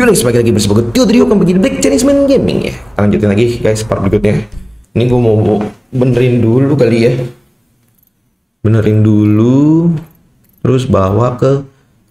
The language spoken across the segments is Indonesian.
Yuk sebagai lagi bersama gue Tio Trio pergi di Black Chinese Man Gaming ya. Kita lanjutin lagi guys part berikutnya. Ini gue mau benerin dulu kali ya. Benerin dulu Terus bawa ke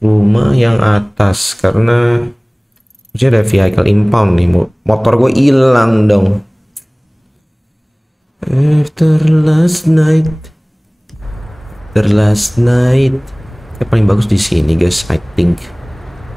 rumah yang atas Karena Maksudnya ada vehicle impound nih Motor gue hilang dong. After last night After last night. Yang paling bagus di sini guys I think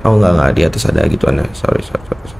Oh enggak enggak di atas ada gitu aneh. Sorry sorry sorry.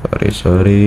Sorry sorry.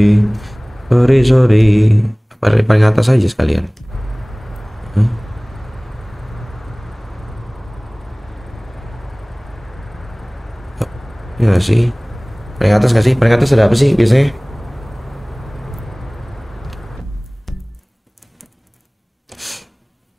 Sorry sorry. Paling, paling atas aja sekalian. Huh? Ya sih? Paling atas gak sih? Paling atas ada apa sih biasanya?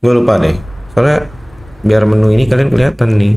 Gue lupa deh. Soalnya biar menu ini kalian kelihatan nih.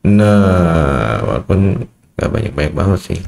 Nah, walaupun nggak banyak-banyak banget sih.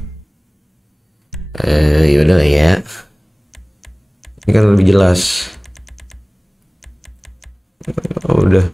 Eh, yaudah ya. Ini kan lebih jelas. Oh, udah.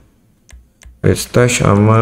Restash sama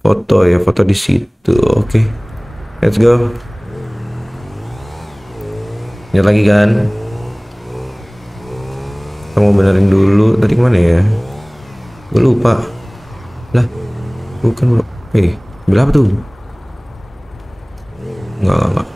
foto ya, foto di situ. Oke. Okay. Let's go. Ini lagi kan? Kita mau benerin dulu. Tadi ke mana ya? Gue lupa. Lah, bukan bro eh berapa tuh enggak, enggak.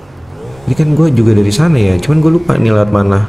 Ini kan gue juga dari sana ya. Cuman gue lupa nih lewat mana.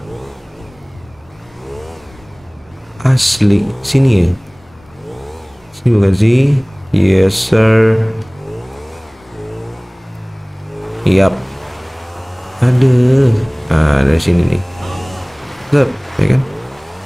Asli. Sini ya. Sini bukan sih? Yes, sir. Yap. Ada. Ah, dari sini nih. Zep, ya kan?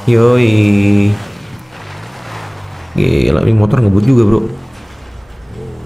Yoi. Gila, ini motor ngebut juga, bro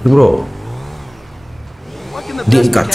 bro. Diikat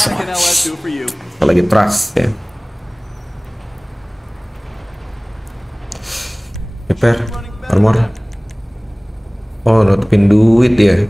lagi trust ya. Repair armor. Oh nutupin duit ya.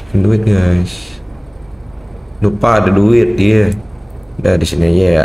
Nutupin duit guys. Lupa ada duit dia udah di sini aja ya.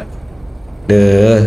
Deh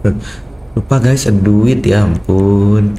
lupa guys ada duit ya ampun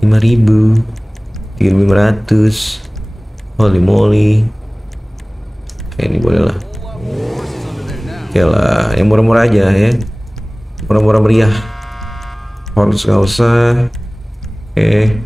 5000 3500 holy moly. Oke, ini boleh lah. Oke lah yang murah-murah aja ya. Murah-murah meriah. Harus nggak usah. Oke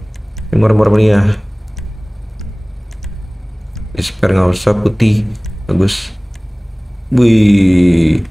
yang murah-murah meriah. Spare nggak usah putih. Bagus. Wih.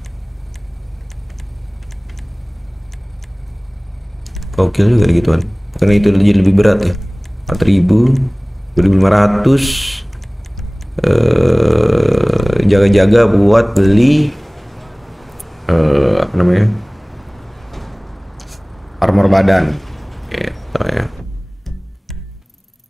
Gokil juga gituan karena itu jadi lebih berat ya. 4000 2500 eh jaga-jaga buat beli eh apa namanya? Armor badan. Gitu ya.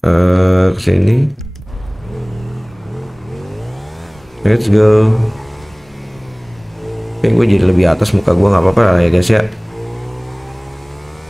Eh sini let's go. Oke, gue jadi lebih atas muka gue nggak apa-apa lah ya guys ya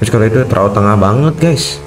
terus kalau itu terlalu tengah banget guys.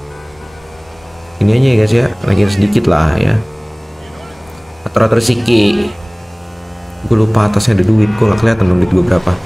Ini aja ya guys ya. Lagi sedikit lah ya. Atau siki. Gue lupa atasnya ada duit. Gue nggak kelihatan duit gue berapa.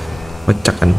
Pecah kan?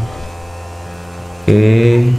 Oke.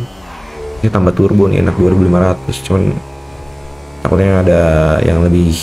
Ini tambah turbo nih enak 2500 cuman takutnya ada yang lebih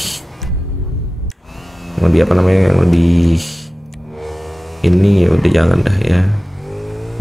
yang lebih apa namanya yang lebih ini ya udah jangan dah ya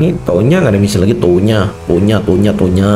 ini tonya nggak ada misi lagi. Tonya tonya tonya tonya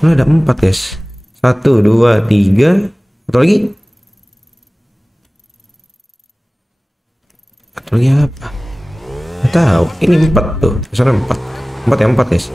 ini ada empat guys? Satu dua tiga. Atau lagi. Atau lagi apa? Nggak tahu. Ini empat tuh. Sana empat. Empat ya empat guys.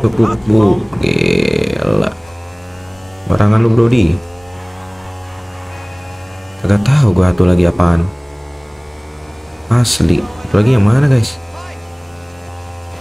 Buk buk gila. Barangan lu brody. Gak tahu gua satu lagi apaan. Asli. Satu lagi yang mana guys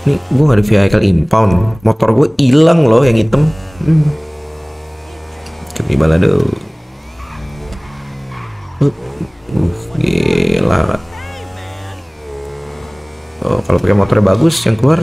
ini gue gak ada vehicle impound. Motor gue hilang loh yang hitam. Hmm. kami balado uh, uh, gila. Oh kalau pakai motornya bagus yang keluar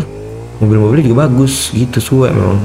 mobil-mobilnya juga bagus. Gitu suwe memang.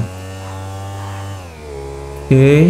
Oke. Okay.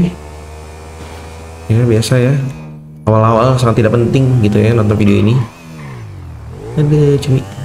ini biasa ya. Awal-awal sangat tidak penting gitu ya nonton video ini. Ada cumi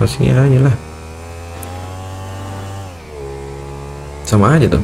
masih ya lah. Sama aja tuh.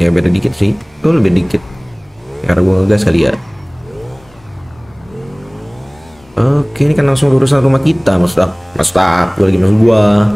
Ya beda dikit sih. Tuh lebih dikit. Karena gue ngegas kali ya. Oke ini kan langsung lurusan rumah kita maksud aku maksud aku lagi maksud gua.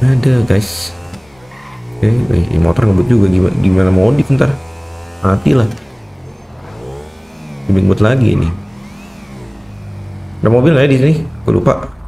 Ada guys. Oke eh, motor ngebut juga. Gimana, gimana mau di bentar? Mati lah. Ngebut lagi ini. Ada mobil ya di sini? Gue lupa.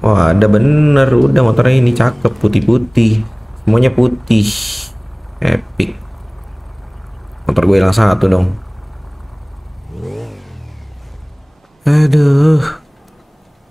Wah ada bener. Udah motornya ini cakep putih-putih. Semuanya putih. Epic. Motor gue hilang satu dong. Aduh.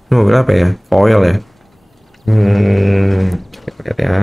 Ini mobil apa ya? Foil ya? Hmm lihat ya.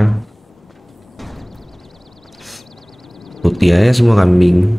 Putih aja semua kambing.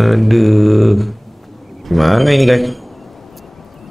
Aduh. Gimana ini guys?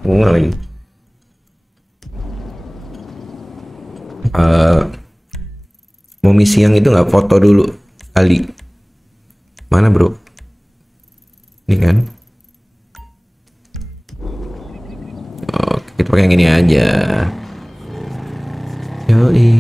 Bunga lagi uh, misi yang itu nggak? Foto dulu kali mana bro? Ini kan? Oke kita pakai yang ini aja. Yoi.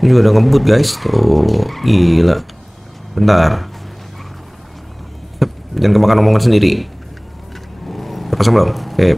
Ini juga udah ngebut guys. Tuh gila. Bentar. Jangan kemakan omongan sendiri. Pasang belum oke.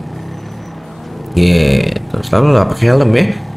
Gitu selalu lah pakai helm ya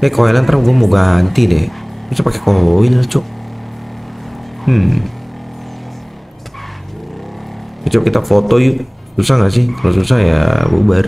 Eh, koil ntar gue mau ganti deh. Bisa pakai koil, cuk. Hmm. Coba kita foto yuk. Susah nggak sih? Kalau susah ya bubar.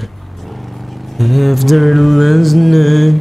After last night.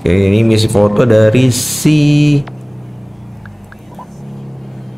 Oke, ini misi foto dari si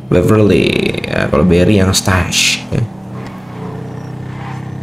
Beverly. Ya, kalau Barry yang stash. Ya.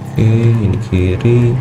Oke, ini kiri.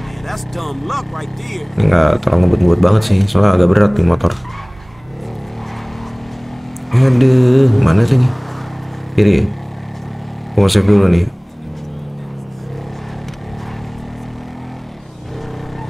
Ini nggak terlalu ngebut-ngebut banget sih, soalnya agak berat nih motor. Aduh, mana sih nih? Kiri. Mau save dulu nih.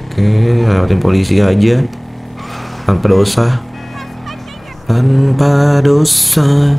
Oke, lewatin polisi aja. Tanpa dosa. Tanpa dosa.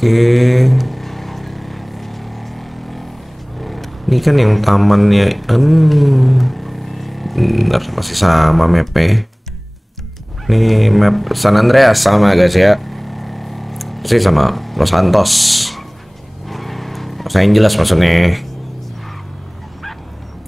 Oke. Ini kan yang tamannya. Hmm. Masih sama map Ini map San Andreas sama guys ya. Sih sama Los Santos. Los Angeles maksudnya.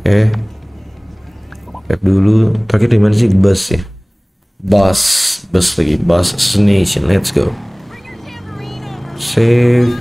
Oke. Lihat dulu. Terakhir di mana sih bus ya? Bus, bus lagi, bus assassination. Let's go save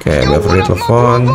oke okay, Beverly telepon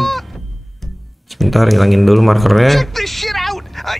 sebentar hilangin dulu markernya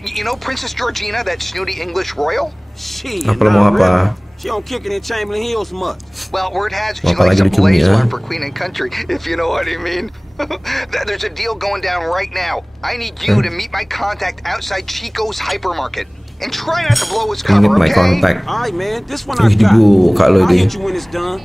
you know Princess Georgina, that snooty English royal? She apa lo mau apa? She don't kick it in Chamberlain Hills much. Well, word has she likes a blaze one for Queen and Country, if you know what I mean. There's a deal going down right now. I need you to meet my contact outside Chico's hypermarket. And try not to blow his cover, okay? my contact. All right, man. This one I got. Dibuka lo I'll hit you when it's done.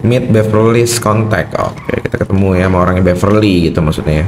Meet Beverly's contact. Oke, kita ketemu ya sama orangnya Beverly gitu maksudnya.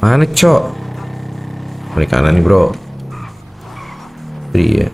Mana, Cok? Di kanan nih, Bro. Iya.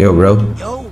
Yo, bro. Yo,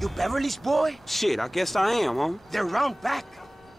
you Beverly's boy? Shit, I guess I am, huh? They're round back.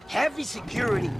Heavy security.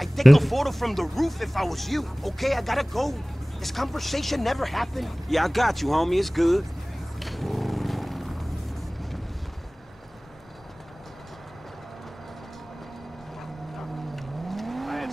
I'd take hmm? a photo from the roof if I was you. Okay, I gotta go. This conversation never happened. Yeah, I got you, homie. It's good.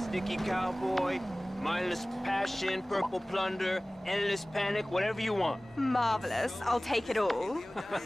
Sticky Cowboy, Mindless Passion, Purple Plunder, Endless Panic, whatever you want. Marvelous. I'll take it all.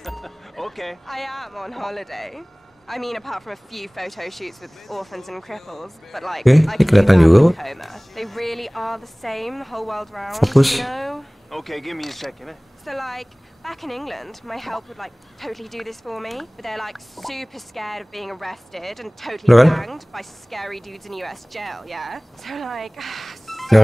okay. I am on holiday. I mean, apart from a few photo shoots with orphans and cripples, but like, okay, I kelihatan juga. Coma. They really are the same the whole world round, Fokus. you know? Okay, give me a second. Eh? So like, Back in England, my help would like totally do this for me, but they're like super scared of being arrested and totally okay. banged by scary dudes in US jail, yeah? So like, so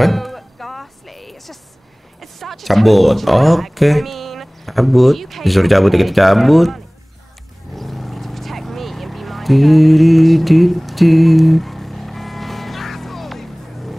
okay. ghastly. It's just, it's such a cabut. Oke. Okay. I mean, cabut. Disuruh cabut kita cabut.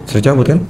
Suruh cabut kan?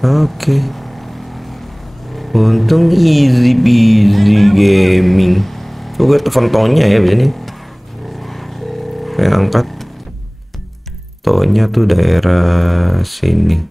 Oke. Okay. Untung easy peasy gaming coba telepon Tonya ya biasanya kayak angkat Tonya tuh daerah sini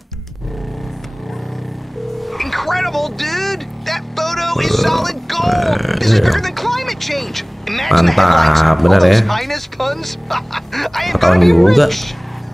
Incredible, dude! That photo is solid gold! This is bigger than climate change! Imagine the headlines. Mantap, benar ya. Ketahuan be juga.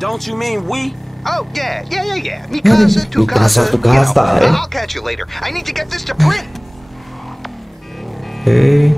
Don't you mean we? Oh, yeah, yeah, yeah, yeah. Mikasa, Mikasa, Tukasa. Eh? I'll catch you later. I need to get this to print. Oke.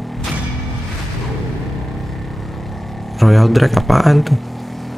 Royal Drag apaan tuh?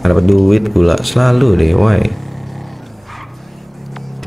Nggak Dapat duit gula selalu deh, why?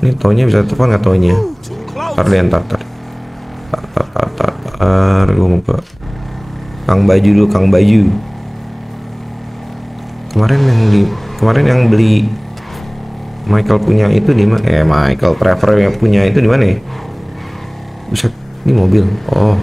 Ini taunya bisa telepon nggak taunya? Ntar deh, ntar, ntar. Ntar, ntar, ntar, ntar. Gue mau ke Kang Baju dulu, Kang Baju. Kemarin yang di kemarin yang beli Michael punya itu di mana? Eh, Michael Trevor yang punya itu di mana ya? Buset, ini mobil. Oh,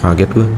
kaget gue.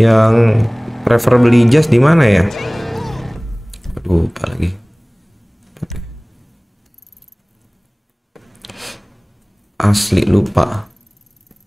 Yang Trevor beli jas di mana ya? Aduh, lupa lagi. Asli lupa.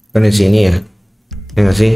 Kan di sini ya? Ya nggak sih?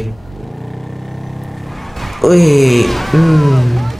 Wih, hmm.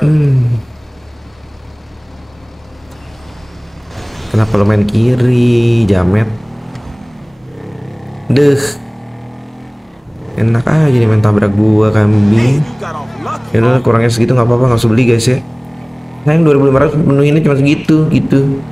Hmm. Kenapa lo main kiri, Jamet? Deh. Enak aja nih main tabrak gua kambing. Ya udah kurangnya segitu nggak apa-apa nggak usah beli guys ya. Sayang 2500 penuhinnya cuma segitu gitu.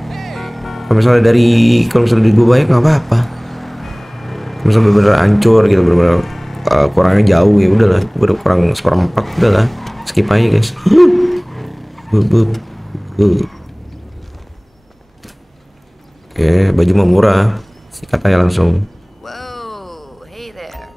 Kalau misalnya dari kalau misalnya dari gua banyak nggak apa-apa. Misalnya bener-bener hancur gitu bener-bener uh, kurangnya jauh ya udahlah udah kurang seperempat udahlah skip aja guys. Bup, bup, bup. Oke, baju mah murah. Sikat aja langsung. Whoa, hey there.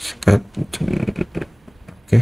Sikat. Oke.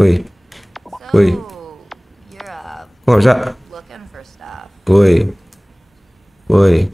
Woi, uh, kok bisa? Woi. Woi.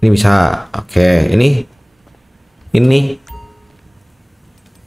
Ini bisa. Oke, ini. Ini.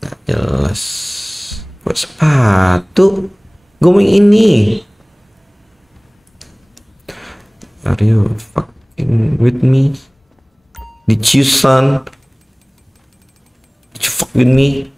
Nggak jelas. Buat sepatu. Gue mau ini. Are you fucking with me? Did you son? Did you fuck with me?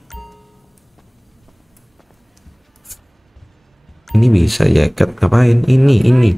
Ini bisa jaket ngapain? Ini, ini.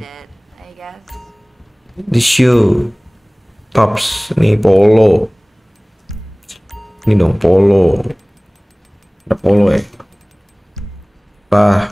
Di shoe tops nih polo ini dong polo ada polo ya lah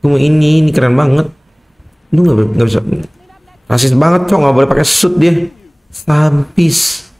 gue mau ini ini keren banget lu nggak bisa rasis banget cok nggak boleh pakai suit dia stampis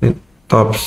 ini tops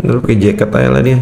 lu pakai jaket aja lah dia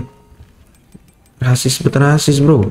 rasis betul rasis bro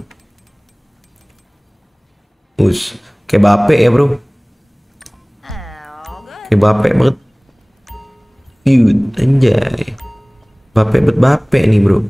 us kayak bape ya bro. Kayak bape banget. Cute, anjay. Bape bet bape nih bro.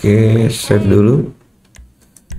Oke, save dulu.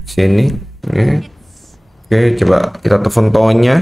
Sini. Oke. Oke, coba kita telepon Tonya.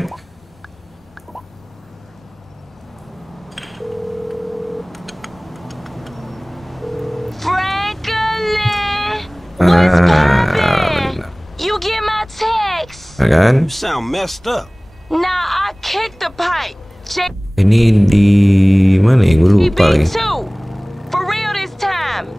Franklin! Ah, What's poppin'? benar. You get my text? Ya kan? You sound messed up. Nah, I kicked the pipe. Check Ini di mana ya? Gue lupa lagi. BB2. For real this time.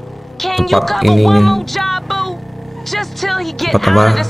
Can you Tempat ininya. Tempat apa?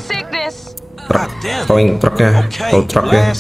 Truk, towing truknya, Okay, tow truknya.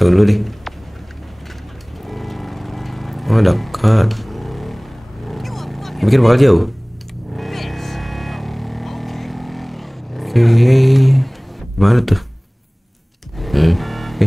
Tuh dulu deh. Oh dekat. Bikin bakal jauh. Oke, mana tuh? Hmm, oke.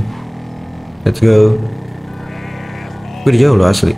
Let's go. Gue jauh loh asli.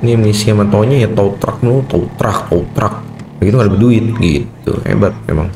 Ini misi sama taunya ya tow truck mulu, tow truck, tow truck. Begitu nggak ada duit gitu, hebat memang.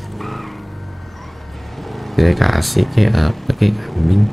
Dia kasih kayak apa kayak kambing.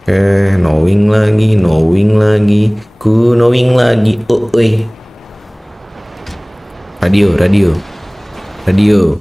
Oke, knowing lagi, knowing lagi, ku knowing lagi. Oh, oi. Radio, radio, radio.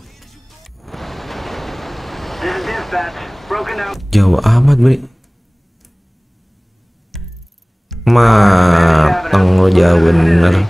Jauh amat, Bre. Matang lo jauh bener.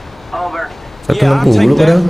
Satu enam puluh padahal.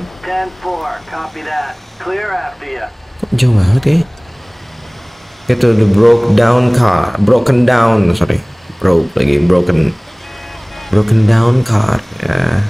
Kok jauh banget ya? Itu the broke down car broken down sorry. Broke lagi broken. Broken down car ya.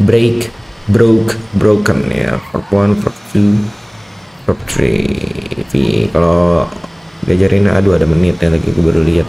Break broke broken ya. For one for two for three. Kalau diajarin aduh ada menit ya lagi gue baru lihat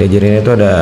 diajarin itu ada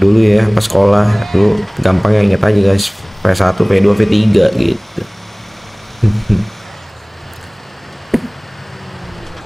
dulu ya pas sekolah. Dulu gampangnya inget aja guys. P1 P2 P3 gitu.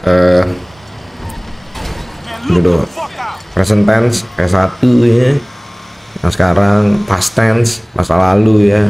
Eh uh, dulu present tense P1 ya. Nah sekarang past tense masa lalu ya.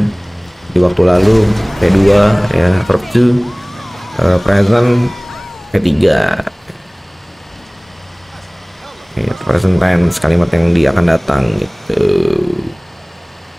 Di waktu lalu P2 ya verb to uh, present P3 ya, present tense kalimat yang dia akan datang gitu.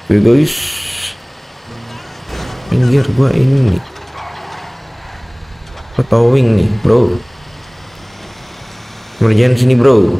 Oke guys. Pinggir gua ini gua towing nih bro. Emergency nih bro.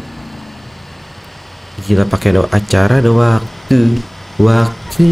Kita pakai ada acara ada waktu. Waktu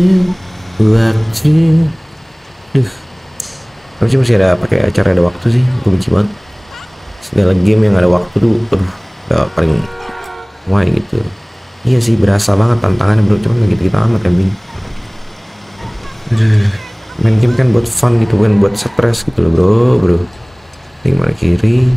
waktu. Duh. Tapi sih masih ada pakai acara ada waktu sih. Gue benci banget. Segala game yang ada waktu tuh aduh udah paling why gitu? Iya sih berasa banget tantangannya bro. Cuman gitu kita amat ya bing main game kan buat fun gitu kan buat stres gitu loh bro bro. Ini mana kiri?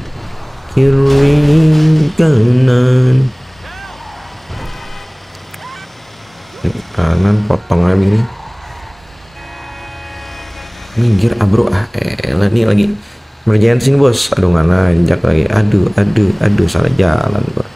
Kiri kanan. Kanan potong aja begini minggir ah bro. Ah elah nih lagi. Emergency nih bos. Aduh nggak nanjak lagi. Aduh aduh aduh salah jalan gua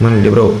mana dia bro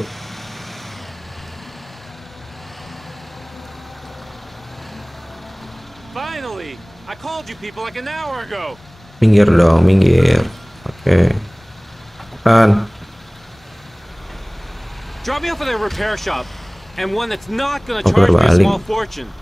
Finally, I called you people like an hour ago. minggir dong minggir oke okay. kan Drop me off at a repair shop, and one that's not gonna Oh, charge me a small fortune.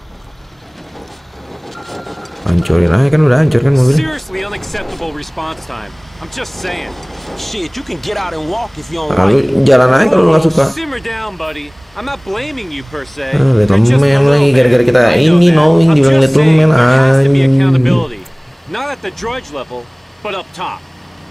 Hancurin aja kan udah hancur kan mobilnya Seriously unacceptable response time. I'm just saying. Shit, you can get out and walk if you don't like it. lu jalan aja kalau lu nggak suka Simmer down, buddy. I'm not blaming you per se. Ah, little lagi, gara-gara kita ini knowing dibilang to be anjing. accountability. Not at the drudge level, but up top.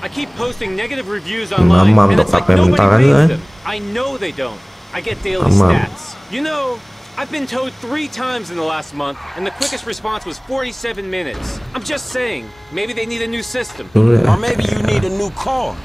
I keep posting negative reviews Mamam online, and dok, it's like apa yang nobody mental reads them. I know they don't. I get daily Mamam. stats. You know, I've been towed three times in the last month, and the quickest response was 47 minutes. I'm just saying, maybe they need a new system. Oh, or maybe you need a new car.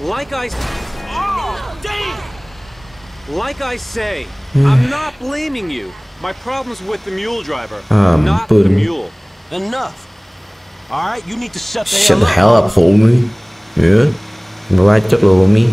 Like I, Oh, damn! like I say. I'm not blaming you. My problem's with the mule driver, um, not the mule. Enough. All right, you need to shut the shut hell the up. hell up homie ya ngebacot loh homie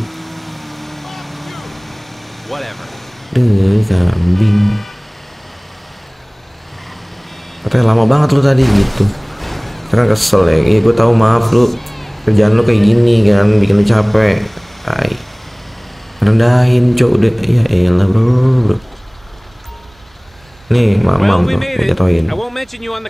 Whatever. Deh, kambing. Katanya lama banget lu tadi gitu. Karena kesel ya. Iya gue tahu maaf lu. Kerjaan lu kayak gini kan, bikin lu capek. Ay. Rendahin cok udah. Ya elah bro, bro. Nih, Well, mamam we tuh, made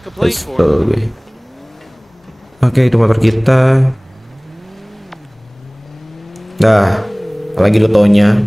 gue Kesel form. gue. Oke, itu motor kita. Dah, lagi lu taunya.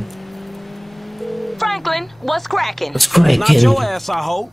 Franklin, what's cracking? Not cracking. your ass, I hope.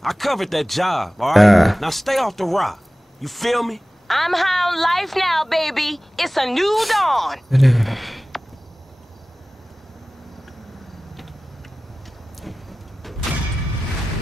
I covered that job, all right? Now stay off the rock. You feel me? I'm high on life now, baby. It's a new dawn.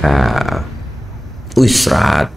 Nah, wih 100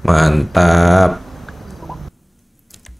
mantap.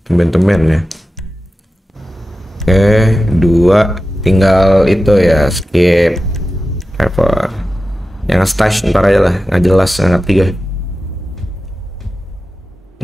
Temen-temen ya. Oke, dua tinggal itu ya skip apa yang stash ntar aja lah nggak jelas nggak tiga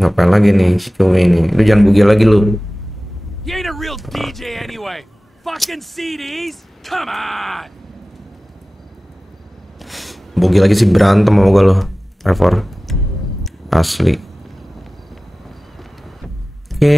ngapain lagi nih si cumi ini? Lu jangan bugil lagi lu. You ain't a real DJ anyway. Fucking CDs? Come on! bugil lagi sih berantem sama gue lo Trevor. Asli. Oke.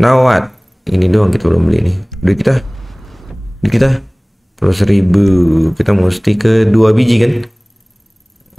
Now what? Ini doang kita belum beli nih. Duit kita. Duit kita terus ribu. Kita mesti ke dua biji kan?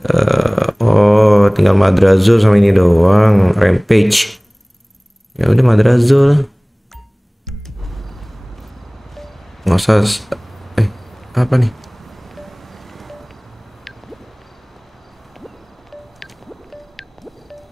Eh, oh tinggal madrazo sama ini doang. Rampage. Ya udah madrazo lah. Usah eh apa nih?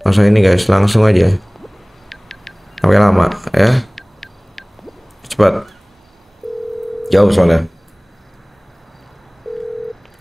Langsung ini guys. Langsung aja. Sampai lama ya. Cepat. Jauh soalnya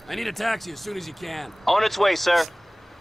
I need a taxi as soon as you can. On its way, sir.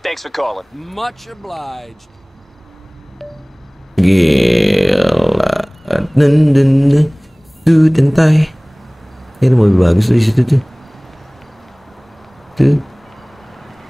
Thanks for calling. Much obliged. gila dan dan tuh tentai ini mobil bagus di situ tuh tuh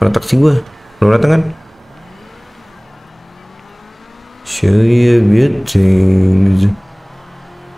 mana taksi gua belum datang kan show you beauty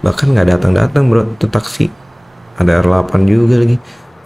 bahkan nggak datang datang bro tuh taksi ada R8 juga lagi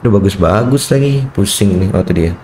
udah bagus-bagus lagi pusing nih tadi ya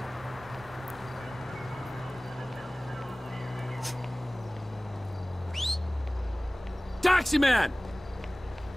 Taxi man!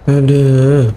Aduh.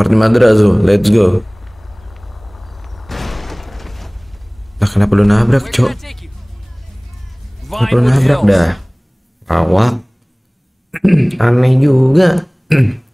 Martin Madrazo, let's go. Lah kenapa lu nabrak, cok? Kenapa lu nabrak dah? Awak. Aneh juga.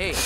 Hey,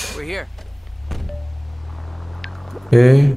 Oke.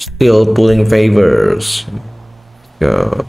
Still pulling favors. Yo.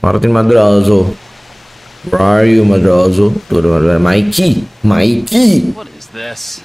Martin Madrazo. Where are you, Madrazo? Tuh, tuh, tuh, Mikey. Mikey. What is this?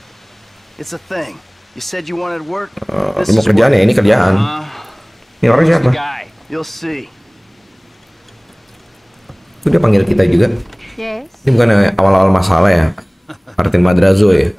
It's a thing. You said you wanted work? Uh, This lu mau kerjaan ya? Ini kerjaan. Ini orang siapa? You'll see. Itu dia panggil kita juga. Yes. Ini bukan awal-awal masalah ya. Martin Madrazo ya.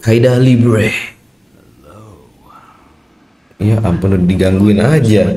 Kaida Libre. Ya ampun udah digangguin aja.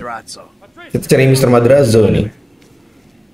Kita cari Mr. Madrazo nih.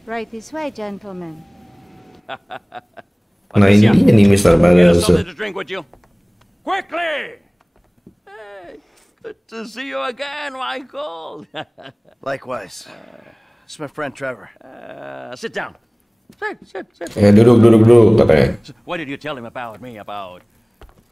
Right this way, gentlemen. Nah ini dia nih Mr. Madrazo. Quickly! Hey, good to see you again, Michael. Likewise. It's my friend Trevor. uh, sit down. Sit, sit, sit. Eh duduk duduk duduk katanya. What did you tell him about me, about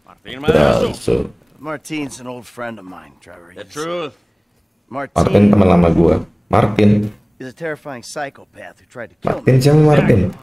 Martin Madrazo? Madrazo. Martin's an old friend of mine, Trevor. The truth. Martin Martin teman lama gua. Martin. is a terrifying psychopath who tried to kill Martin me. siapa Martin?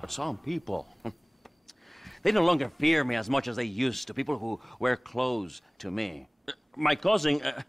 But some people, they no longer fear me as much as they used to. People who wear clothes to me. Uh, My cousin, uh,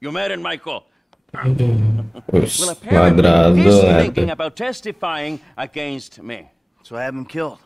you met him, Michael. Us, Well, apparently, he's thinking about testifying against me. So I have him killed.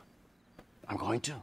I'm going to.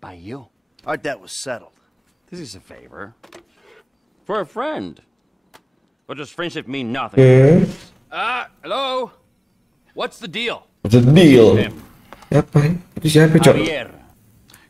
By you. Our debt was settled. This is a favor. For a friend. But does friendship mean nothing? Oke. Uh, hello? What's the deal? What's the deal? Him. Siapa? Itu siapa cok? Javier.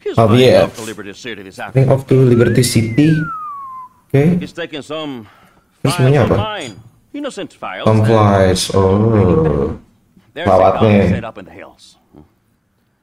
He's Javier. flying off to Liberty City this Ring afternoon. off to Liberty City. Oke. He's taking some Terus files semuanya of apa? mine. Innocent files. Tom Flies. Oh. There's a Pelawatnya. guy set up in the hills.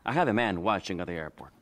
I have a man watching at the airport.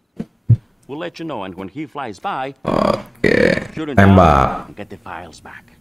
We'll let you know, and when he flies by, Oke. him Tembak. get the files back.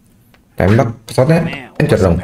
Tembak pesawatnya what's dong.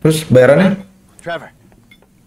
Terus bayarannya? Trevor,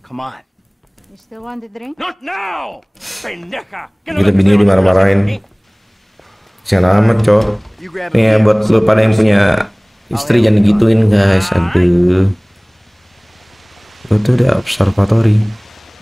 come on. You still want the drink? Not now! Pendeja! Get Gila bininya dimarah-marahin. Sian amat cok. Nih ya buat lu pada yang punya istri jangan digituin guys. Aduh. Lu tuh udah observatory.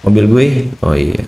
Mobil gue? Oh iya.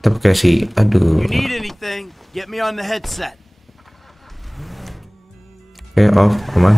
Pakai si, aduh. Oke off, aman.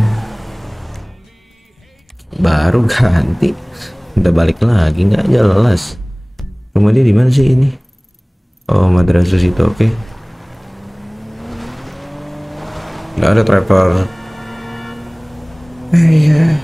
Baru ganti. Udah balik lagi nggak jelas. Rumah dia di mana sih ini? Oh, madrasah situ, oke. Nggak ada Trevor. Eh iya.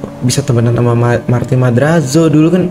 Kok Bisa temenan sama Ma- Martin Madrazo dulu kan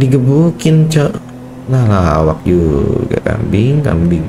digebukin, cok. Nah, lawak juga kambing, kambing.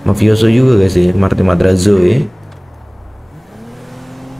Mafioso juga gak sih Martin Madrazo ya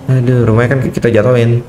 Aduh rumahnya kan kita jatuhin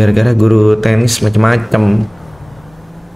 Gara-gara guru tenis macem-macem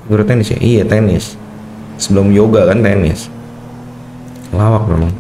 Guru tenis ya? Iya tenis Sebelum yoga kan tenis Lawak memang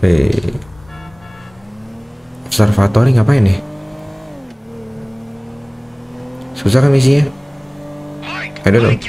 Hei Observatory ngapain nih? Susah kan misinya? I don't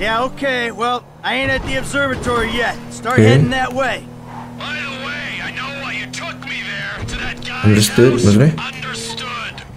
Yeah, okay, well, I ain't at the observatory yet. Start Okay. heading that way. By the way, I know why you took me there to that guy. Understood maksudnya?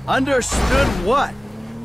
Understood what?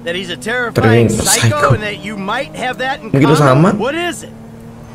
That he's a terrifying psycho, psycho and that you might have that in common? sama. What is it?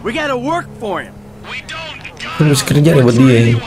We gotta work for him. Kita mesti kerja nih buat dia.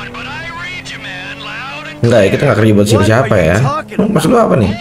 Enggak ya, kita nggak kerja buat siapa-siapa ya. Oh, maksud lu apa nih?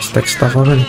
Stack stuff apa nih?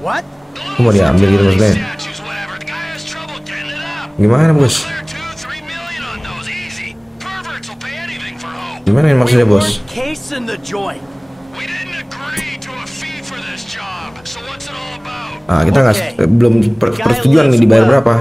What? Lu mau diambil gitu maksudnya? Gimana bos? Gimana yang maksudnya bos? Ah kita nggak okay. belum per persetujuan nih dibayar berapa?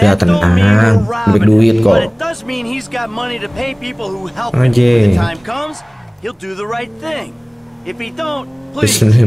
Ya tenang, lebih duit kok. Aja.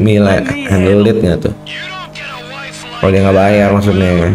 Mila handle it nggak tuh? Kalau dia nggak bayar maksudnya.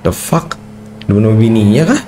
The fuck? Dibunuh bininya kah?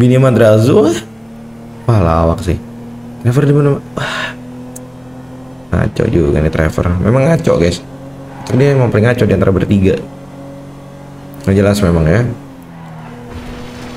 Bini Madrazo kah? Wah lawak sih. Trevor dibunuh. Wah. Ngaco juga nih Trevor. Memang ngaco guys. Dia emang paling ngaco di antara bertiga. Nggak jelas memang ya.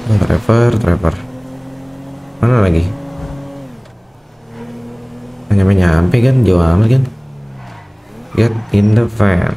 Oh, Trevor, Trevor. Mana lagi? Nyampe nyampe kan, jauh amat kan? Get in the van.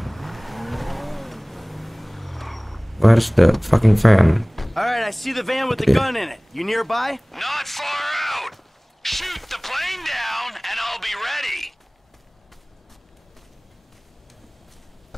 Where's the fucking van? Alright, I see the van with the gun in it. You nearby? Not far out. Shoot the plane down and I'll be ready.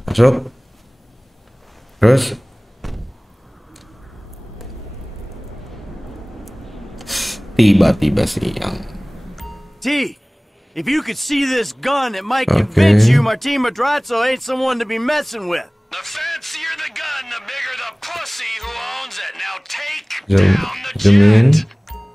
Masuk. Terus. Tiba-tiba siang. T, if you could see this gun, it might convince okay. you Martin Madrazo ain't someone to be messing with. The fancier the gun, the bigger the pussy who owns it. Now take zoom, down the zoom in,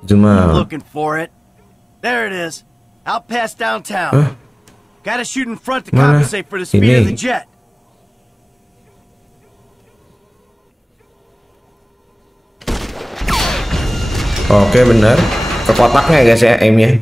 zoom out. Keep looking for it. There it is. Out past downtown. Huh? Gotta shoot in front to compensate for the speed Ini. of the jet. Oke benar. Ke kotaknya guys ya aimnya.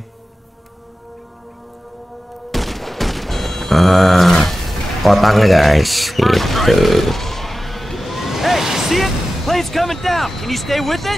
Ah kotaknya guys. Gitu. Hey see it? Plane's coming down. Can you stay with it?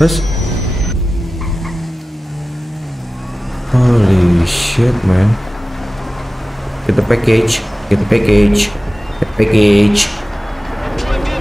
Terus? Holy shit man. Get the package get the package get the package.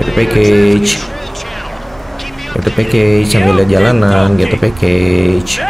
Get the package. Get the package sambil lihat jalanan get the package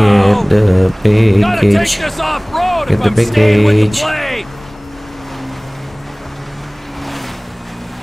get the package Get the package.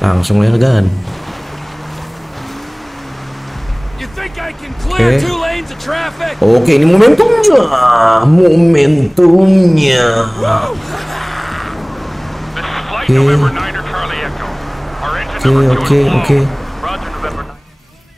Langsung gun. Oke. Okay. Oke, ini momentumnya. Momentumnya. Oke, oke, oke.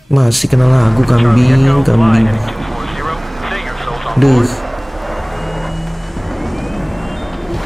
Masih kena lagu kambing, kambing.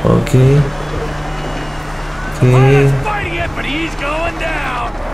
Oke. Oke.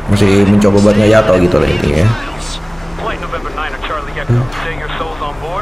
Masih mencoba buat jatuh gitu lah ini ya.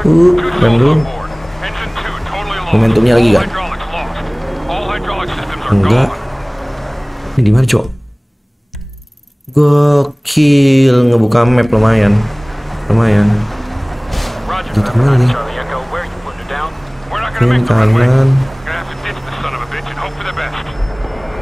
Uh, dan Momentumnya lagi gak? Enggak. Ini di mana, Cok? Gokil ngebuka map lumayan. Lumayan. Jatuh mana nih? Kiri kanan.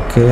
Oke.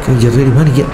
Oke, jatuhnya di mana, ya?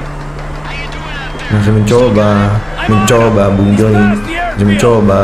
Masih mencoba, mencoba Bung Joni. Masih mencoba.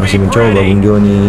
Masih mencoba Bung Joni.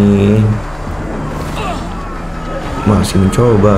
Masih mencoba.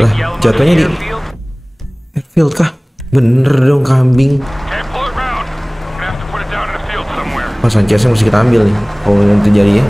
Lah, jatuhnya di airfield kah? Bener dong kambing. Mas Sanchez mesti kita ambil nih kalau yang terjadi ya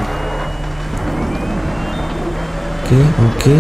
oke oke.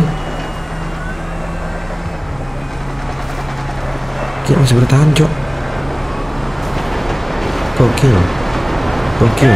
Oke masih bertahan cok. Gokil. Gokil.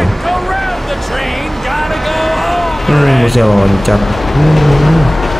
Hmm mesti loncat. Hmm.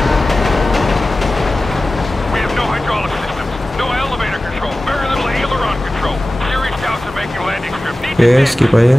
Oke, okay, skip aja.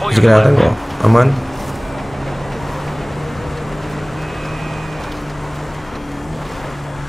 Masih kelihatan kok, aman.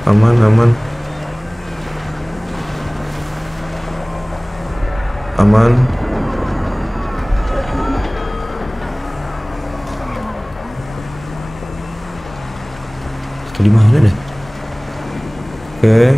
aman aman. Aman. Itu di mana dah oke. Okay.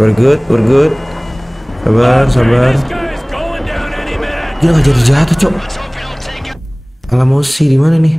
we're good we're good sabar sabar. gila gak jadi jatuh cok. Alamosi di mana nih?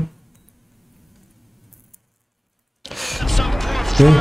Oke okay.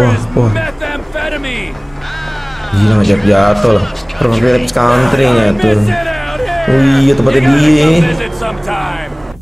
Wah, wah. methamphetamine. Gila ngajak jatuh lah. Perfect country-nya tuh. Oh iya tempatnya dia.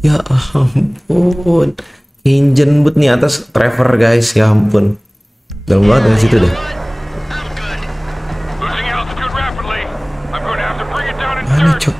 Ya ampun. Engine boot nih atas Trevor guys. Ya ampun. Dalam banget dari situ deh Mana cok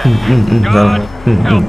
Hmm, hmm, hmm, salah. Hmm, hmm.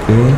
Oke okay.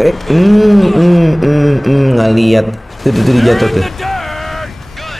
Eh, hmm, hmm, hmm, hmm, nggak lihat. Tuh, tuh, tuh, dia jatuh tuh. Oke.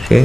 Okay.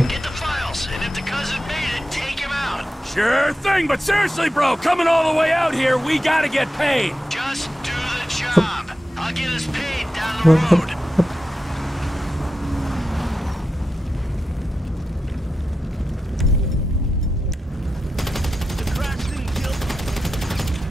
Sure thing, but seriously, bro, coming all the way out here, we gotta get paid. Just do the job. I'll get us paid down the road.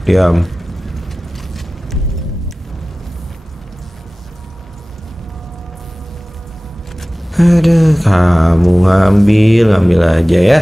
Diam. Aduh, kamu ngambil, ngambil aja ya.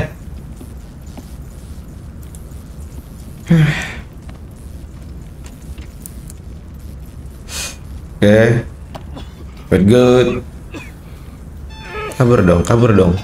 Oke, okay. good. Kabur dong, kabur dong.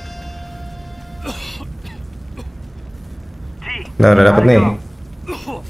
Nah, udah dapet nih.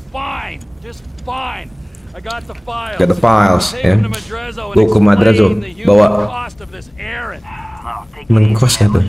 Fine, just fine. I got the files. Files, ya. Gue ke Madrazo, bawa menkos ya tuh.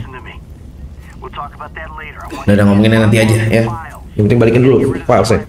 Udah, udah ngomonginnya nanti aja ya. Yang penting balikin dulu filesnya.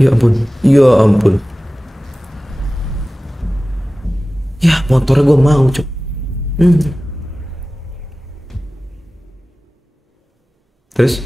Ya ampun, ya ampun. Ya motornya gue mau cok. Hmm. Terus?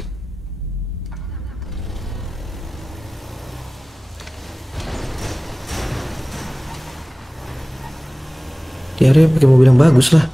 Dia area pakai mobil yang bagus lah.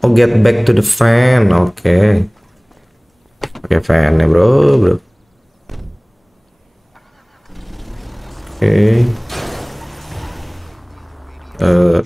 Oh get back to the fan, oke. Okay. Pakai fan ya bro, bro. Oke. Okay. Uh,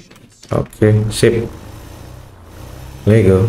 oke, okay. sip. Lego.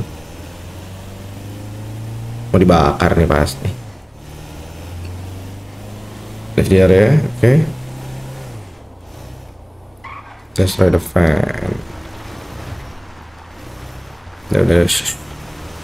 Mau dibakar nih pasti. Lift the area, oke. Okay. Let's try the fan. Udah, udah,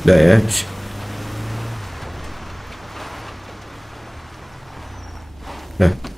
udah ya. Nah.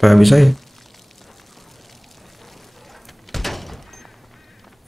Apa bisa ya?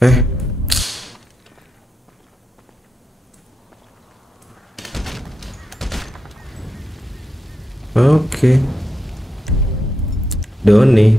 Eh. Oke. Okay. Doni.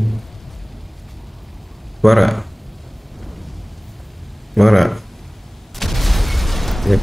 Suara. Suara. Yep.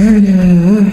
Aduh.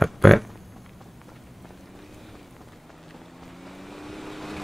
Apa?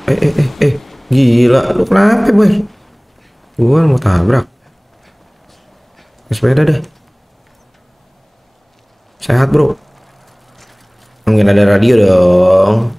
Eh, eh, eh, eh. Gila, lu kenapa, boy? Gua mau tabrak. Sepeda deh. Sehat, bro. Mungkin ada radio dong.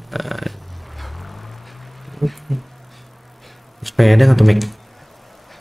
Sepeda atau mic?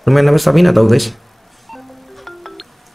Lumayan apa stamina tau, guys?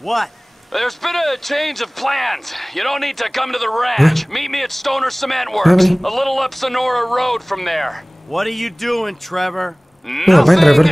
What? There's been a change of plans. You don't need to come to the ranch. Huh? Meet me at Stoner Cement Works, a little up Sonora Road from there. What are you doing, Trevor? Nah, ngapain Trevor?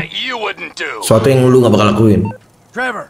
Suatu yang lu nggak bakal lakuin. Trevor.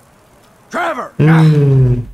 Trevor. Hmm.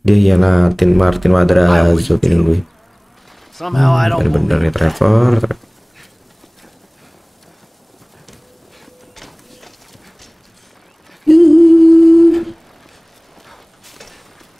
Dia hianatin Martin Madrazo ini gue. Somehow I don't. Bener nih Trevor.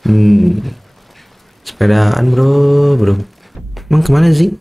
Hmm. Sepedaan bro, bro. Emang ke mana sih?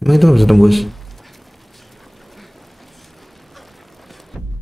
Emang itu nggak bisa tembus?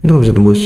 Itu nggak bisa tembus?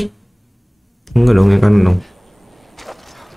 Enggak dong ya kan dong.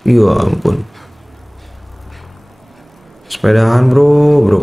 Iya ampun. Sepedaan bro bro.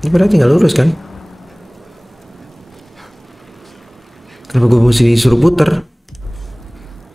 Ini padahal tinggal lurus kan? Kenapa gue mesti disuruh puter?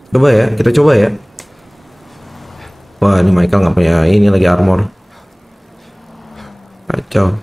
Coba ya kita coba ya wah ini Michael nggak punya ini lagi armor. Kacau.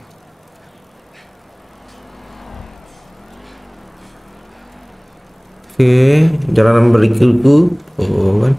Oke jalanan berikutku oh kan.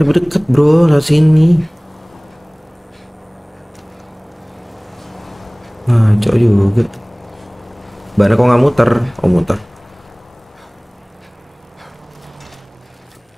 Lebih dekat bro lah sini. Nah cok juga. Bana kok nggak muter? Oh muter.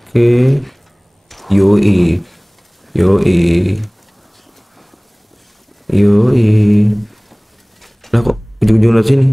Oke. Yoi yoi. Yoi. Lah kok ujung-ujung dari sini?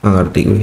Nggak ngerti gue.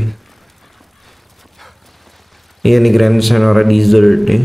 Iya nih Grand Senora Desert nih.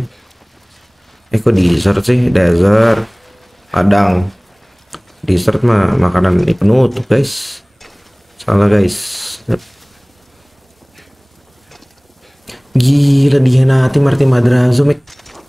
Eh kok desert sih? Desert. Padang. Dessert mah makanan ini penutup guys. Salah guys. Gila dihianati Martin Madrazo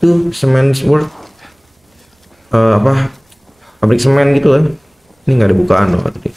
tuh semen world uh, apa pabrik semen gitu kan. Ini nggak ada bukaan loh tadi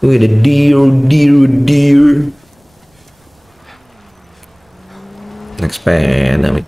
Wih ada deer deer deer naik sepeda Mik.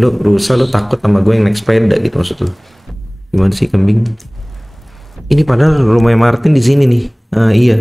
lu rusak lu takut sama gue yang naik sepeda gitu maksud lu? Gimana sih kambing? Ini padahal rumah Martin di sini nih. Ah iya.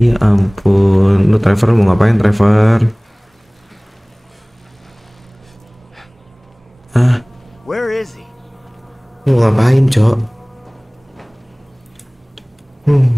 Ya ampun lu Trevor mau ngapain Trevor ah. Where is mau ngapain cok hmm.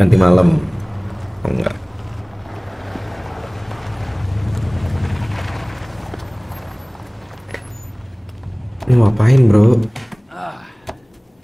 nanti malam oh enggak Lu ngapain bro?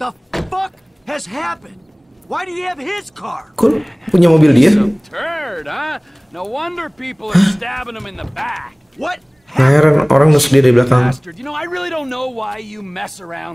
The fuck has happened? Why did he have his car? Kok punya mobil dia? Turd, huh? No wonder people are stabbing him in the back. What? Nah, heran orang nusuk dia dari belakang.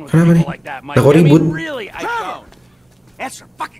Kenapa nih? Lah kok I ribut?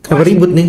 Kenapa ribut nih?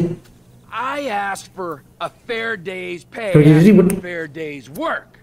I asked for a fair day's pay and ribut? a fair day's work.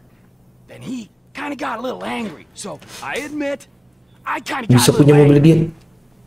Then he kind of got a little angry. So I admit, I kind of got Bisa a punya little mobil angry. dia.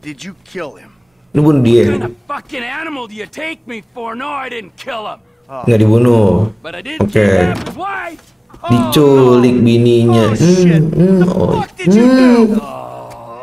Did you kill him? Lu bunuh What dia. kind of fucking animal do you take me for? No, I didn't kill him. Nggak dibunuh. But I didn't Oke. kidnap his wife. Oh, Diculik bininya. Oh, shit. Hmm, hmm, oh.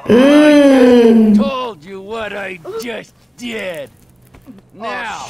Hmm. told you what I just did. Now,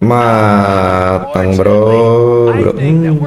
Matang bro, bro. Hmm.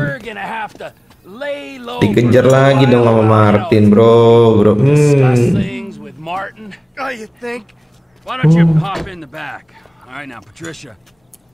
Dikejar lagi dong sama Martin bro, bro. Hmm. things with Martin. Oh, you think? Why don't you hop in the back? All right, now, Patricia.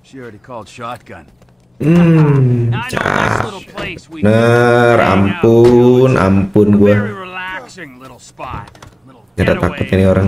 She already called shotgun. Hmm. We Bener, ampun, ampun. Little Gak ada takutnya nih orang.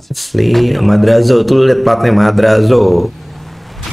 Asli, Madrazo tuh lu liat platnya Madrazo.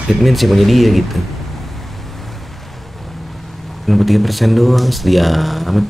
It means sih punya dia gitu. 63% doang, setia amat.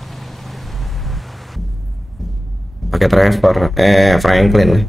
Pakai Trevor, eh Franklin lah.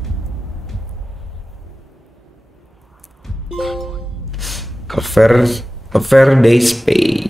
A fair, a fair day's pay.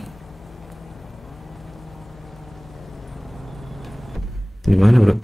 Di mana bro?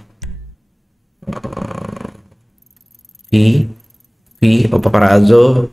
P, P, oh Paparazzo,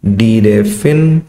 D Devin.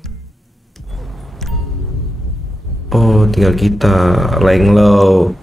Oh, tinggal kita, Lang Low.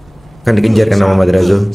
Kan dikejar kan sama Madrazo.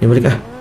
Ya balik ah.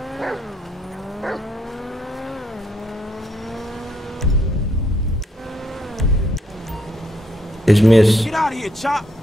Dismiss.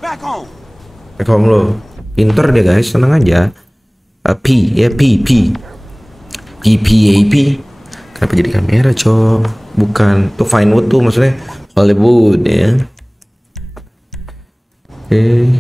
Back home. Lo. Pinter dia guys, tenang aja. Uh, P ya P P P P A P. Kenapa jadi kamera cok? Bukan tuh Vinewood tuh maksudnya Hollywood ya. Oke.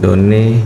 Done.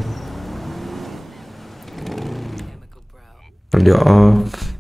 Radio off.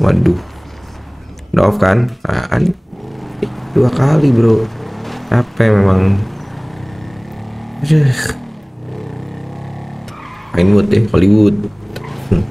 waduh udah off kan? Kan dua kali bro. Apa memang? Hollywood ya Hollywood. Hmm.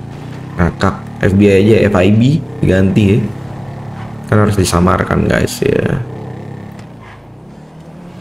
ngakak. FBI aja FIB diganti ya. Kan harus disamarkan guys ya.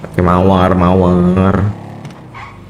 Pakai mawar mawar.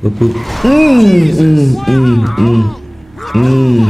Hmm hmm hmm hmm, hmm.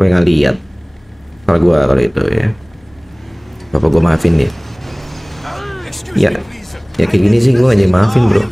gue nggak lihat. Kalau gue kalau itu ya bapak gue maafin deh ya ya kayak gini sih gue jadi maafin bro.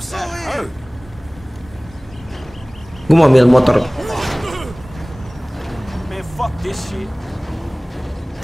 Gue mau ambil motor.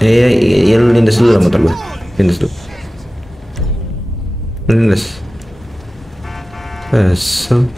Eh ya, ya, ya lu lindas dulu lah motor gue lindas dulu. Lindas. Kesel.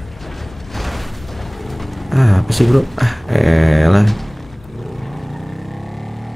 Ah, apa sih bro? Ah elah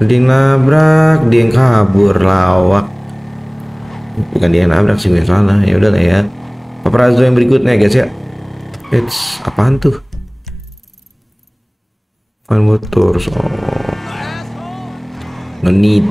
dia nabrak dia yang kabur lawak. Bukan dia nabrak sih gue salah. Ya udah lah ya. Paparazzo yang berikutnya guys ya. It's apaan tuh? Fan motor so. No need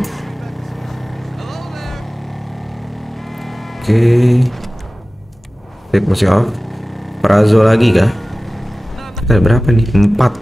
oke. Okay. Tip masih off. Prazo lagi kah? Kita berapa nih? Empat.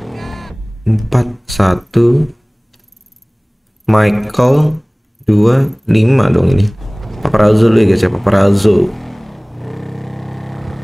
Empat satu Michael dua lima dong ini paparazzo dulu ya guys ya paparazzo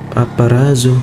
paparazzo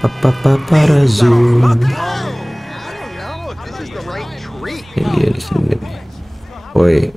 papa paparazzo ini dia di sini woi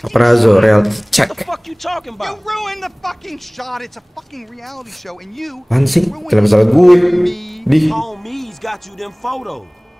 Paparazzo real check. What the fuck you talking about? You ruined the fucking shot. It's a fucking reality show and you. Apaan sih? Kenapa salah gue? Di.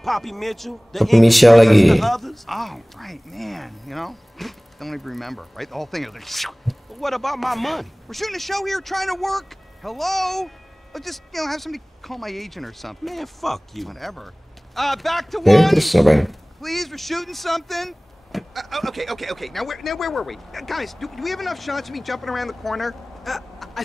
Homies got you them photos. Poppy Mitchell, the Poppy Mitchell lagi. Oh, right, man. You know, don't even remember, right? The whole thing is like. But what about my money? We're shooting a show here, trying to work. Hello? I'll just, you know, have somebody call my agent or something. Man, fuck you. Whatever. Uh, back to okay, one. Terus ngapain? Please, we're shooting something. Uh, okay, okay, okay. Now where, now where were we, uh, guys? Do, do, we have enough shots of me jumping around the corner? Uh, I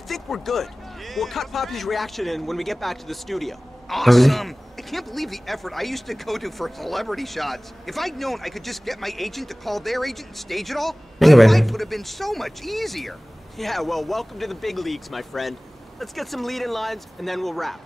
think we're good. We'll cut Poppy's reaction in when we get back to the studio. Awesome! I can't believe the effort I used to go to for celebrity shots. If I'd known I could just get my agent to call their agent and stage it all, my life would have been so much easier. Yeah, well, welcome to the big leagues, my friend. Let's get some lead-in lines, and then we'll wrap.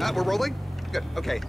Uh, we're rolling? Good, okay.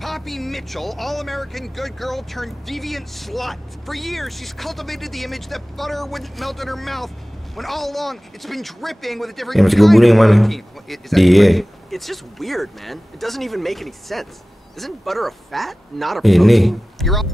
Poppy Mitchell, all-American good girl turned deviant slut. For years, she's cultivated the image that butter wouldn't melt in her mouth, when all along, it's been dripping with a different kind of protein. Is that yeah. It's just weird, man. It doesn't even make any sense. Isn't butter a fat, not a protein? Ini. You're all...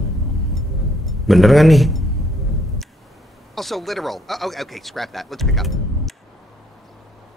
Bener kan nih? Also literal. Uh, okay, scrap that. Let's pick up.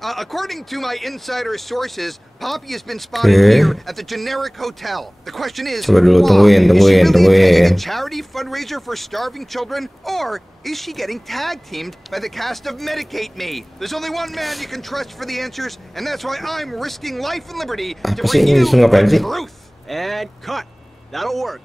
Uh, according to my insider sources, Poppy has been spotted okay. here at the generic hotel. The question is, Coba dulu tungguin, tungguin, is she really a charity fundraiser for starving children, or is she getting tag teamed by the cast of Medicate Me? There's only one man you can trust for the answers, and that's why I'm risking life and liberty to bring you the truth. And cut. That'll work.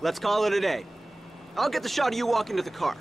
Let's call it a day. I'll get the shot of you walking to the car.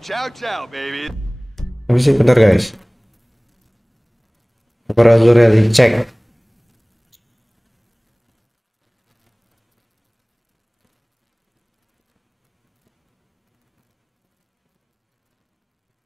Ciao, ciao, baby. Apa sih bentar guys? Paparazzo reality check.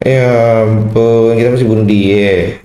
Ya ampun, kita masih bunuh dia.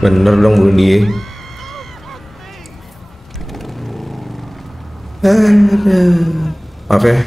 Bener dong bunuh dia. Maaf ya.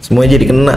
Semuanya jadi kena.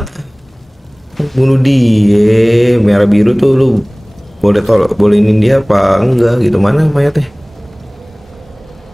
Bunuh dia, merah biru tuh lu boleh tolak bolehin dia apa enggak gitu mana mayatnya?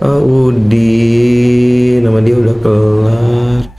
Oh, Udi, nama dia udah kelar.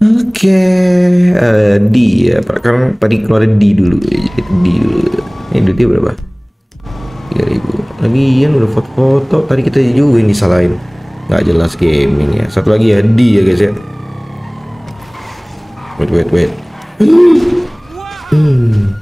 Oke, okay. uh, D ya. Karena tadi keluar D dulu, D dulu. Ini duitnya berapa? 3000 Lagian udah foto-foto. Tadi kita juga ini disalahin. Nggak jelas gaming ya. Satu lagi ya D ya guys ya. Wait, wait, wait. hmm.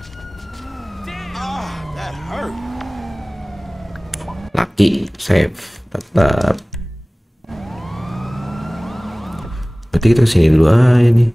kaki save tetap berarti kita ke sini dulu. Aja nih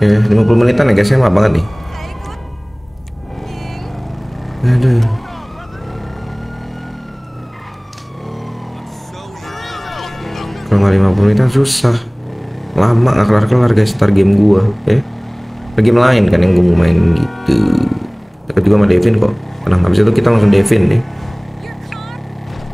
ya 50 menitan ya guys ya? Maaf banget nih. Aduh. Kalau nggak 50 menitan susah. Lama nggak kelar-kelar guys start game gua. Ya game lain kan yang gue mau main gitu. Dekat juga sama Devin kok. Tenang habis itu kita langsung Devin deh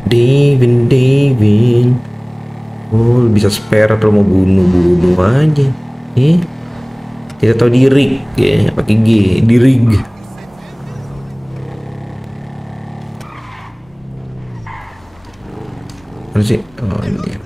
Devin Devin oh bisa spare atau mau bunuh-bunuh aja. Eh kita tahu di rig ya pakai G di rig. Mana sih? Oh ini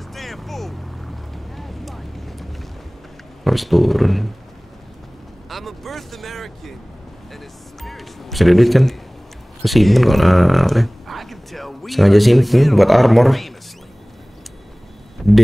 harus turun. Bisa duit kan? Kesimpan kok nah sengaja simpen buat armor D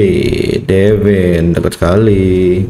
Devin dekat sekali.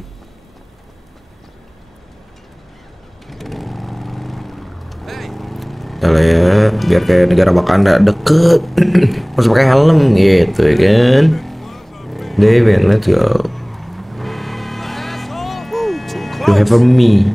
Yalah ya biar kayak negara Wakanda deket. Harus pakai helm gitu ya kan? Devin let's go. You have a me.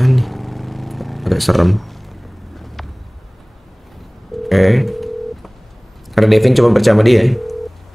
Nih? Agak serem. Okay. Karena Devin cuma percaya sama dia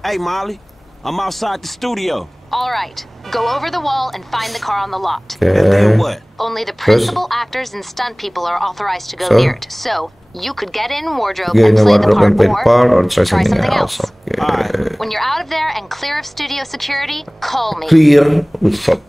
Hey Molly, I'm outside the studio. All right, go over the wall and find the car on the lot. Okay. And then what? Only the principal actors and stunt people are authorized to go so? near it. So you could get in wardrobe get and play wardrobe the part, and play part or try, try something, something else. else. Okay. Right. When you're out of there and clear of studio security, call me. Clear? What's up?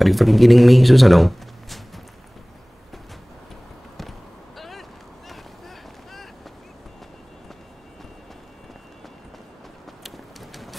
Are you freaking kidding me? Susah dong.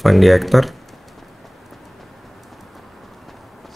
Find the actor.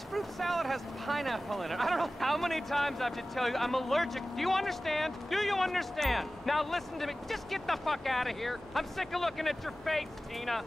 Fruit salad has pineapple in it. I don't know how many times I have to tell you I'm allergic. Do you understand? Do you understand? Now listen to me. Just get the fuck out of here. I'm sick of looking at your face, Tina.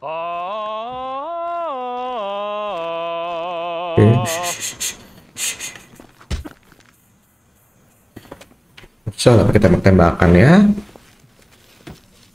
Oh. Okay. lah pakai tembak-tembakan ya.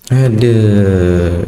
Ada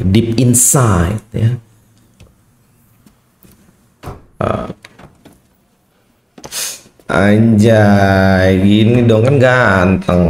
deep inside ya. Uh. anjay gini dong kan ganteng.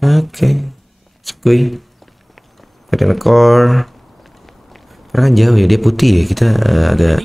Oke okay. skui ada core karena kan jauh ya dia putih ya kita uh, agak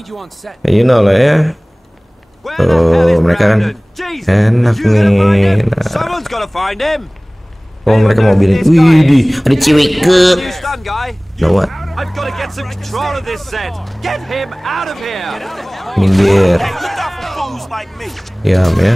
you know lah ya Oh, mereka kan enak nih. Nah. Oh, mereka mau bilang, wih, di, ada cewek ke. No what? Minggir. Ya, ya.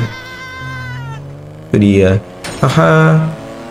Itu dia. Haha.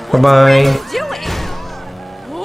Bye bye.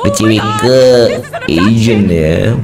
Ada cewek ke Asian ya.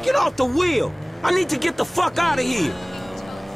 Get off the wheel. I need to get the fuck out of here.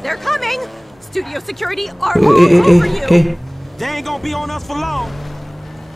They're coming. Studio security are eh, all eh, eh, over you. eh. They ain't gonna be on us for long.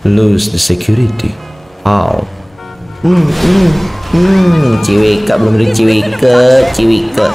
Lose the security. How? Hmm, hmm, hmm. Ciwika belum ada ciwika, ciwika.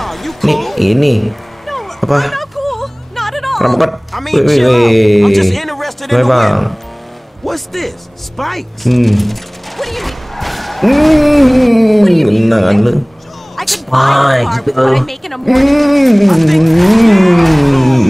Nih, ini apa? Rambukan. Wih, wih, wih. Wih, bang. What's this? Spikes? Hmm. Hmm, kena kan lu.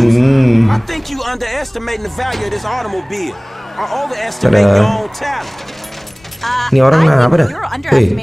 Hmm. I think you underestimating the value of this automobile. Or overestimating your own talent. Ini orang apa dah? Hei,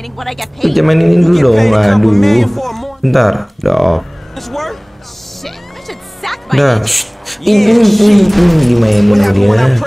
kita mainin dulu dong. Aduh, bentar. Udah off. Udah, ini ini ini dimainin dia.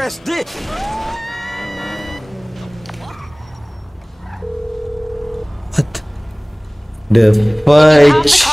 The fudge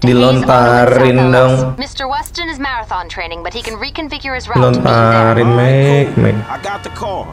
dilontarin dong. Mr. Weston is marathon training, but he can reconfigure his route to meet Lontarin, make, make. I got the car.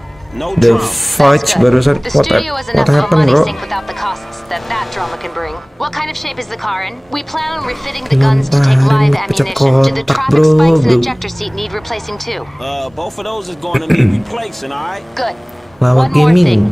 the fights barusan The what, studio is what of happened money bro without the costs that that drama can bring. What kind of shape is the car in? We plan on refitting the guns to take live ammunition. Do the traffic spikes and ejector seat need replacing too? Uh, both of those is going to need replacing, alright? Good. Lawak gaming.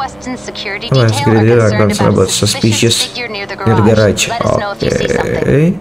Weston's security detail akan concerned about suspicious near the garage. Oke.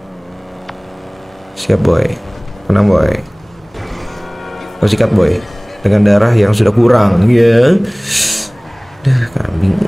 Siap boy. Tenang boy. Kau sikat boy. Dengan darah yang sudah kurang, ya. Dah kambing.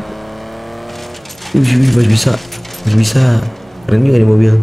Wih, wih, masih bisa, masih bisa. Keren juga nih mobil.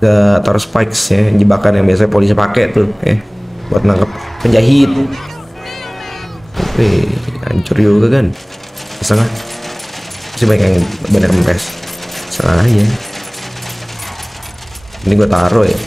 Kita taruh spikes ya, jebakan yang biasanya polisi pakai tuh, eh, buat nangkep penjahit. Wih, hancur juga kan. Setengah. Masih banyak yang banyak kempes. Salah ya. Ini gua taruh ya.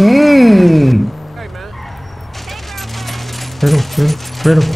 Hmm. Aduh.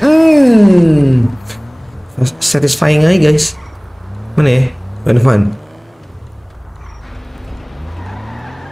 Hmm. Satisfying aja guys. Mana ya?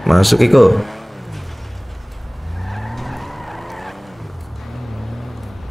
Masuk Iko.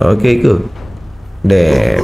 Oke Iko. Dep.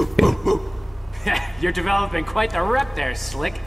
You're developing quite the rep there, Slick.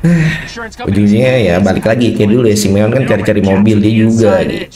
Ujungnya ya balik lagi kayak dulu ya si Meon kan cari-cari mobil dia juga gitu.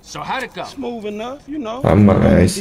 So how'd it go? Smooth enough, you know. Sama guys.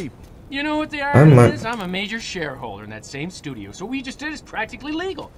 You know what the I'm irony is? I'm a major shareholder in that same studio, so we just did is practically legal.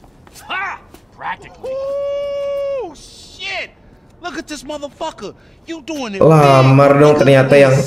Ha! Practically. Oh shit! Look at this motherfucker. You doing it? Lamar dong ternyata yang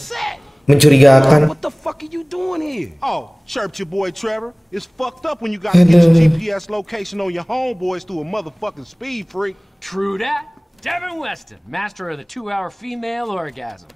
mencurigakan. What the fuck are you doing here? Oh, chirped your boy Trevor. It's fucked up when you Aduh. your GPS location on your homeboys through a motherfucking speed freak. True that. Devin Weston, master of the two-hour female orgasm.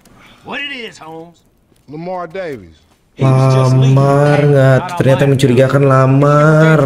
What it is, Holmes? Lamar Davies. Lamar nggak ternyata mencurigakan lamar.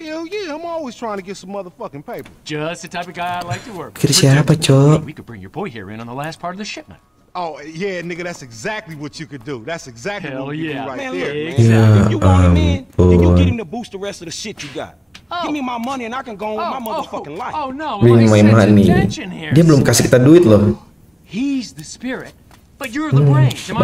Hell yeah, I'm always trying to get some motherfucking paper. Just the type of guy I like to work with. Kira siapa, Cok? We could bring your boy here in on the last part of the shipment. Oh yeah, nigga, that's exactly what you could do. That's exactly Hell what you yeah. do right Man, there. look, man. Ya If you want him um, in, then you get him to boost the rest of the shit you got. Give oh. me my money and I can go on with oh, my oh, motherfucking life. Oh no, Bring well, my I sense money. intention here. Dia belum kasih kita duit loh. He's the spirit, but you're the hmm. brain. Hmm, brains. Am I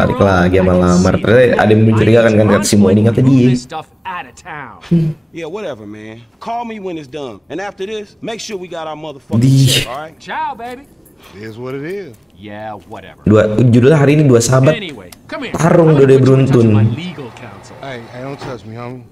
balik wrong? lagi sama I can lamar. see eh, it. Ternyata ada yang mencurigakan kan kata si Moni kata Move dia. this stuff out of town. Hmm. Yeah, whatever, man. Call me when it's done. And after this, make sure we got our motherfucking Di- check, all right? Ciao, baby. It is what it is. Dua judulnya hari ini dua sahabat tarung dode beruntun. my legal counsel. Hey, hey, don't touch me, homie.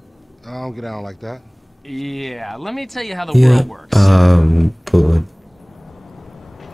I don't get down like that. Yeah, let me tell you how the Ya world works. ampun.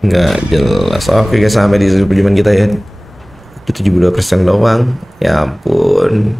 Nggak jelas. Oke guys sampai di sini perjumpaan kita ya. Itu 72% doang. Ya ampun.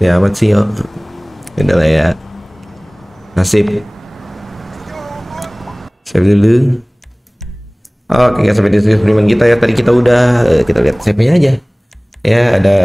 Ya amat sih yo. Udah lah ya. Nasib. Save dulu. Oke guys sampai di perjumpaan kita ya. Tadi kita udah eh, kita lihat save-nya aja. Ya ada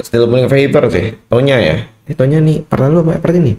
Still Pulling Vapor sih. Tonya ya. Eh Tonya nih. Part lalu apa? Part ini?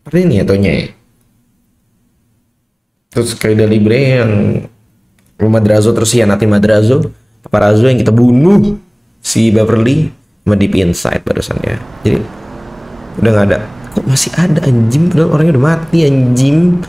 Part ini ya Tonya ya. Terus udah libre yang Madrazo terus hianatin Madrazo Paparazzo yang kita bunuh si Beverly sama Deep Inside barusan ya jadi udah nggak ada kok masih ada anjing padahal orangnya udah mati anjing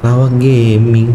lawak gaming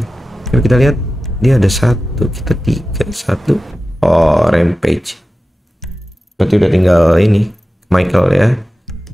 Coba kita lihat. Dia ada satu kita tiga satu. Oh rampage. Berarti udah tinggal ini Michael ya.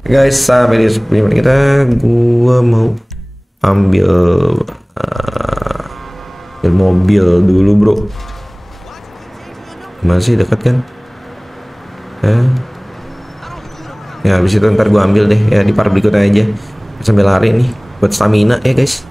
Guys sampai di sebelum kita gua mau ambil uh, mobil dulu bro. Masih dekat kan? Ya ya habis itu ntar gua ambil deh ya di part berikutnya aja. Sambil lari nih buat stamina ya guys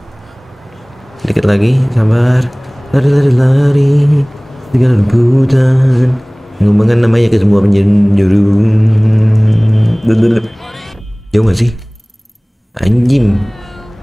dikit lagi sabar. Lari lari lari segala rebutan ngomongkan namanya ke semua penjuru. Jauh gak sih? Anjing.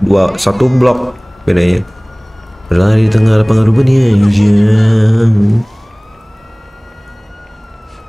Dua satu blok bedanya. Berlari di tengah lapangan rumput ya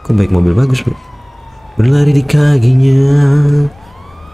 kok baik mobil bagus bro? Berlari di kakinya.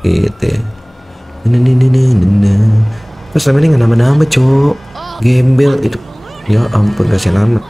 Gitu ya terus namanya nggak nama-nama cok gembel itu. Ya ampun kasihan amat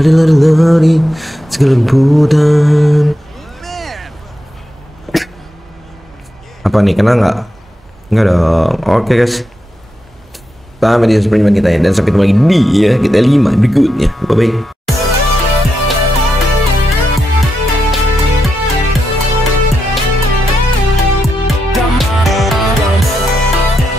lari lari lari segala rebutan apa nih kena nggak? Nggak dong. Oke guys. Sama di perjumpaan kita ya. Dan sampai ketemu lagi di ya kita lima berikutnya. Bye bye.